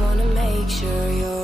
wanna make sure you're